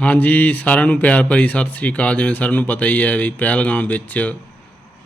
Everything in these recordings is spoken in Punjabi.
ਹਾਂਜੀ, ਸਾਰਿਆਂ ਨੂੰ ਪਿਆਰ ਭਰੀ ਸਤਿ ਸ੍ਰੀ ਅਕਾਲ। ਜਿਵੇਂ ਸਾਰਿਆਂ ਨੂੰ ਪਤਾ ਹੀ ਹੈ ਵੀ ਪਹਿਲਗਾਮ ਵਿੱਚ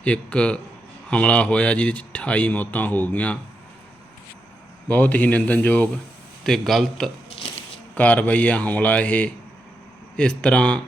ਇੱਕ ਹਮਲਾ ਹੋਇਆ ਜਿਹਦੇ ਚ 28 ਮੌਤਾਂ ਹੋ ਗਈਆਂ। ਬਹੁਤ ਹੀ ਨਿੰਦਨਯੋਗ ਤੇ ਗਲਤ ਕਾਰਵਾਈ ਹੈ ਹਮਲਾ ਇਹ। ਇਸ ਤਰ੍ਹਾਂ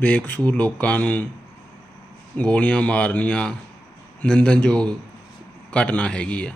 ਬੇਕਸੂਰ ਲੋਕਾਂ ਨੂੰ ਗੋਲੀਆਂ ਮਾਰਨੀਆਂ ਨਿੰਦਨਯੋਗ ਘਟਨਾ ਹੈਗੀ ਆ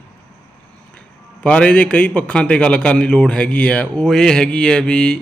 ਪਰ ਇਹਦੇ ਕਈ ਪੱਖਾਂ ਤੇ ਗੱਲ ਕਰਨ ਦੀ ਲੋੜ ਹੈਗੀ ਹੈ। ਉਹ ਇਹ ਹੈਗੀ ਹੈ ਵੀ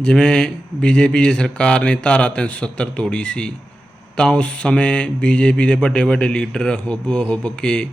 ਜਿਵੇਂ ਬੀਜੇਪੀ ਦੀ ਸਰਕਾਰ ਨੇ ਧਾਰਾ 370 ਤੋੜੀ ਸੀ, ਤਾਂ ਉਸ ਸਮੇਂ ਬੀਜੇਪੀ ਦੇ ਵੱਡੇ ਵੱਡੇ ਲੀਡਰ ਹੁੱਬ ਹੁੱਬ ਕੇ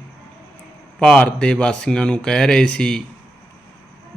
ਭਾਰਤ ਦੇ ਵਾਸੀਆਂ ਨੂੰ ਕਹਿ ਰਹੇ ਸੀ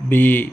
ਵੀ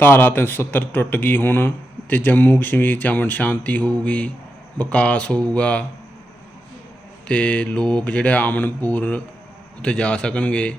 ਧਾਰਾ 370 ਟੁੱਟ ਗਈ ਹੁਣ ਤੇ ਜੰਮੂ ਕਸ਼ਮੀਰ 'ਚ ਅਮਨ ਸ਼ਾਂਤੀ ਹੋਊਗੀ, ਵਿਕਾਸ ਹੋਊਗਾ ਤੇ ਲੋਕ ਜਿਹੜਾ ਅਮਨਪੂਰ ਉੱਤੇ ਜਾ ਸਕਣਗੇ।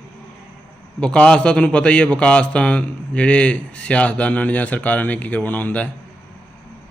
ਵਿਕਾਸ ਤਾਂ ਤੁਹਾਨੂੰ ਪਤਾ ਹੀ ਹੈ, ਵਿਕਾਸ ਤਾਂ ਜਿਹੜੇ ਸਿਆਸਤਦਾਨਾਂ ਨੇ ਜਾਂ ਸਰਕਾਰਾਂ ਨੇ ਕੀ ਕਰਵਾਉਣਾ ਹੁੰਦਾ ਹੈ।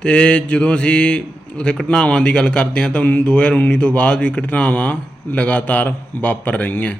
ਤੇ ਜਦੋਂ ਅਸੀਂ ਉੱਥੇ ਘਟਨਾਵਾਂ ਦੀ ਗੱਲ ਕਰਦੇ ਹਾਂ ਤਾਂ 2019 ਤੋਂ ਬਾਅਦ ਵੀ ਘਟਨਾਵਾਂ ਲਗਾਤਾਰ ਵਾਪਰ ਰਹੀਆਂ।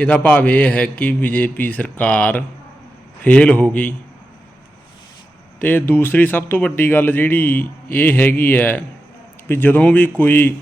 ਇਹਦਾ ਭਾਵ ਇਹ ਹੈ ਕਿ ਬੀਜੇਪੀ ਸਰਕਾਰ ਫੇਲ ਹੋ ਗਈ। ਤੇ ਦੂਸਰੀ ਸਭ ਤੋਂ ਵੱਡੀ ਗੱਲ ਜਿਹੜੀ ਇਹ ਹੈਗੀ ਹੈ ਵੀ ਜਦੋਂ ਵੀ ਕੋਈ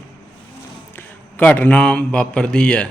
ਘਟਨਾ ਵਾਪਰਦੀ ਹੈ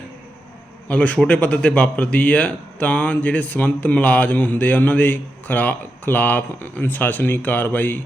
ਮਤਲਬ ਛੋਟੇ ਪੱਧਰ ਤੇ ਵਾਪਰਦੀ ਹੈ, ਤਾਂ ਜਿਹੜੇ ਸੰਬੰਧਿਤ ਮੁਲਾਜ਼ਮ ਹੁੰਦੇ ਆ, ਉਹਨਾਂ ਦੇ ਖਰਾ- ਖਿਲਾਫ ਅਨੁਸ਼ਾਸਨੀ ਕਾਰਵਾਈ,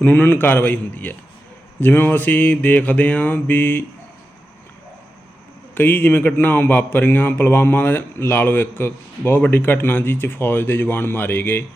ਕਾਨੂੰਨਨ ਕਾਰਵਾਈ ਹੁੰਦੀ ਹੈ। ਜਿਵੇਂ ਅਸੀਂ ਦੇਖਦੇ ਹਾਂ ਵੀ ਕਈ ਜਿਵੇਂ ਘਟਨਾਵਾਂ ਵਾਪਰੀਆਂ, ਪੁਲਵਾਮਾ ਦਾ ਲਾ ਲਓ ਇੱਕ ਬਹੁਤ ਵੱਡੀ ਘਟਨਾ ਜਿਹ 'ਚ ਫੌਜ ਦੇ ਜਵਾਨ ਮਾਰੇ ਗਏ,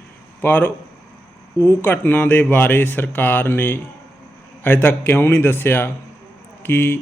ਪਰ ਉਹ ਘਟਨਾ ਦੇ ਬਾਰੇ ਸਰਕਾਰ ਨੇ ਅਜੇ ਤੱਕ ਕਿਉਂ ਨਹੀਂ ਦੱਸਿਆ ਕਿ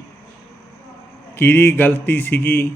ਕਿਹਦੀ ਗਲਤੀ ਸੀਗੀ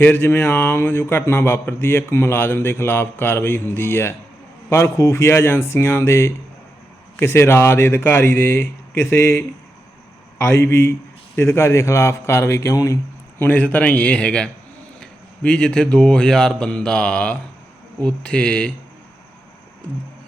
ਫਿਰ ਜਿਵੇਂ ਆਮ ਜੋ ਘਟਨਾ ਵਾਪਰਦੀ ਹੈ, ਇੱਕ ਮੁਲਾਜ਼ਮ ਦੇ ਖਿਲਾਫ ਕਾਰਵਾਈ ਹੁੰਦੀ ਹੈ। ਪਰ ਖੂਫੀਆ ਏਜੰਸੀਆਂ ਦੇ, ਕਿਸੇ ਰਾਜ ਦੇ ਅਧਿਕਾਰੀ ਦੇ, ਕਿਸੇ ਆਈਬੀ ਦੇ ਅਧਿਕਾਰੀ ਦੇ ਖਿਲਾਫ ਕਾਰਵਾਈ ਕਿਉਂ ਨਹੀਂ? ਹੁਣ ਇਸੇ ਤਰ੍ਹਾਂ ਹੀ ਇਹ ਹੈਗਾ ਵੀ ਜਿੱਥੇ 2000 ਬੰਦਾ ਉੱਥੇ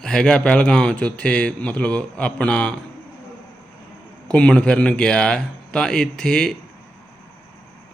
ਹੈਗਾ ਪਹਿਲਗਾਮ ਚ, ਉੱਥੇ ਮਤਲਬ ਆਪਣਾ ਘੁੰਮਣ ਫਿਰਨ ਗਿਆ, ਤਾਂ ਇੱਥੇ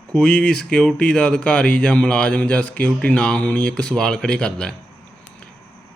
ਕੋਈ ਵੀ ਸਿਕਿਉਰਿਟੀ ਦਾ ਅਧਿਕਾਰੀ ਜਾਂ ਮੁਲਾਜ਼ਮ ਜਾਂ ਸਿਕਿਉਰਿਟੀ ਨਾ ਹੋਣੀ ਇੱਕ ਸਵਾਲ ਖੜੇ ਕਰਦਾ ਹੈ।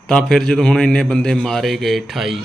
ਤਾਂ ਫਿਰ ਜਦੋਂ ਹੁਣ ਇੰਨੇ ਬੰਦੇ ਮਾਰੇ ਗਏ 28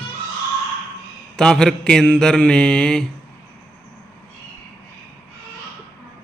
ਤਾਂ ਫਿਰ ਕੇਂਦਰ ਨੇ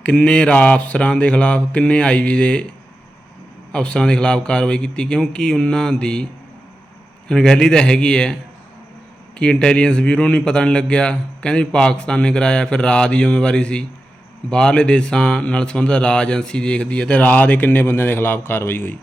ਕਿੰਨੇ ਰਾ ਅਫਸਰਾਂ ਦੇ ਖਿਲਾਫ, ਕਿੰਨੇ ਆਈਵੀ ਦੇ ਅਫਸਰਾਂ ਦੇ ਖਿਲਾਫ ਕਾਰਵਾਈ ਕੀਤੀ? ਕਿਉਂਕਿ ਉਹਨਾਂ ਦੀ ਅਣਗਹਿਲੀ ਤਾਂ ਹੈਗੀ ਹੈ ਕਿ ਇੰਟੈਲੀਜੈਂਸ ਬਿਊਰੋ ਨੂੰ ਪਤਾ ਨਹੀਂ ਲੱਗਿਆ। ਕਹਿੰਦੇ ਵੀ ਪਾਕਿਸਤਾਨ ਨੇ ਕਰਾਇਆ, ਫਿਰ ਰਾਜ ਦੀ ਜ਼ਿੰਮੇਵਾਰੀ ਸੀ। ਬਾਹਰਲੇ ਦੇਸ਼ਾਂ ਨਾਲ ਸੰਬੰਧਿਤ ਰਾਜ ਏਜੰਸੀ ਦੇਖਦੀ ਹੈ ਤੇ ਰਾਜ ਦੇ ਕਿੰਨੇ ਬੰਦਿਆਂ ਦੇ ਖਿਲਾਫ ਕਾਰਵਾਈ ਹੋਈ।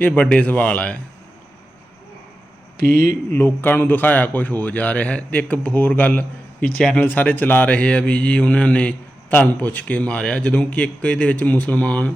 ਇਹ ਵੱਡੇ ਸਵਾਲ ਹੈ ਵੀ ਲੋਕਾਂ ਨੂੰ ਦਿਖਾਇਆ ਕੁਝ ਹੋ ਜਾ ਰਿਹਾ ਹੈ। ਤੇ ਇੱਕ ਹੋਰ ਗੱਲ ਵੀ ਚੈਨਲ ਸਾਰੇ ਚਲਾ ਰਹੇ ਆ ਵੀ ਜੀ, ਉਹਨਾਂ ਨੇ ਧਰਮ ਪੁੱਛ ਕੇ ਮਾਰਿਆ, ਜਦੋਂ ਕਿ ਇੱਕ ਇਹਦੇ ਵਿੱਚ ਮੁਸਲਮਾਨ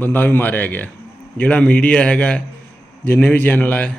ਬੰਦਾ ਵੀ ਮਾਰਿਆ ਗਿਆ। ਜਿਹੜਾ ਮੀਡੀਆ ਹੈਗਾ, ਜਿੰਨੇ ਵੀ ਚੈਨਲ ਹੈ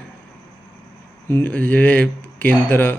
ਜਿਹੜੇ ਕੇਂਦਰ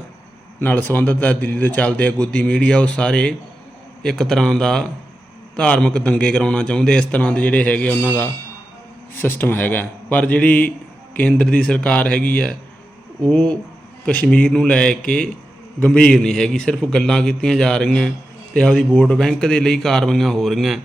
ਨਾਲ ਸੰਬੰਧਿਤ ਹੈ ਦਿੱਲੀ ਤੋਂ ਚੱਲਦੇ ਆ, ਗੋਦੀ ਮੀਡੀਆ, ਉਹ ਸਾਰੇ ਇੱਕ ਤਰ੍ਹਾਂ ਦਾ ਧਾਰਮਿਕ ਦੰਗੇ ਕਰਾਉਣਾ ਚਾਹੁੰਦੇ, ਇਸ ਤਰ੍ਹਾਂ ਦੇ ਜਿਹੜੇ ਹੈਗੇ ਉਹਨਾਂ ਦਾ ਸਿਸਟਮ ਹੈਗਾ। ਪਰ ਜਿਹੜੀ ਕੇਂਦਰ ਦੀ ਸਰਕਾਰ ਹੈਗੀ ਹੈ ਉਹ ਕਸ਼ਮੀਰ ਨੂੰ ਲੈ ਕੇ ਗੰਭੀਰ ਨਹੀਂ ਹੈਗੀ। ਸਿਰਫ ਗੱਲਾਂ ਕੀਤੀਆਂ ਜਾ ਰਹੀਆਂ ਤੇ ਆਪਦੀ ਵੋਟ ਬੈਂਕ ਦੇ ਲਈ ਕਾਰਵਾਈਆਂ ਹੋ ਰਹੀਆਂ।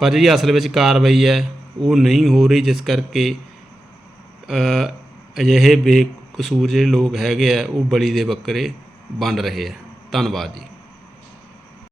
ਪਰ ਜਿਹੜੀ ਅਸਲ ਵਿੱਚ ਕਾਰਵਾਈ ਹੈ, ਉਹ ਨਹੀਂ ਹੋ ਰਹੀ, ਜਿਸ ਕਰਕੇ ਅਜਿਹੇ ਬੇਕਸੂਰ ਜਿਹੜੇ ਲੋਕ ਹੈਗੇ ਆ, ਉਹ ਬਲੀ ਦੇ ਬੱਕਰੇ ਬਣ ਰਹੇ ਆ। ਧੰਨਵਾਦ ਜੀ।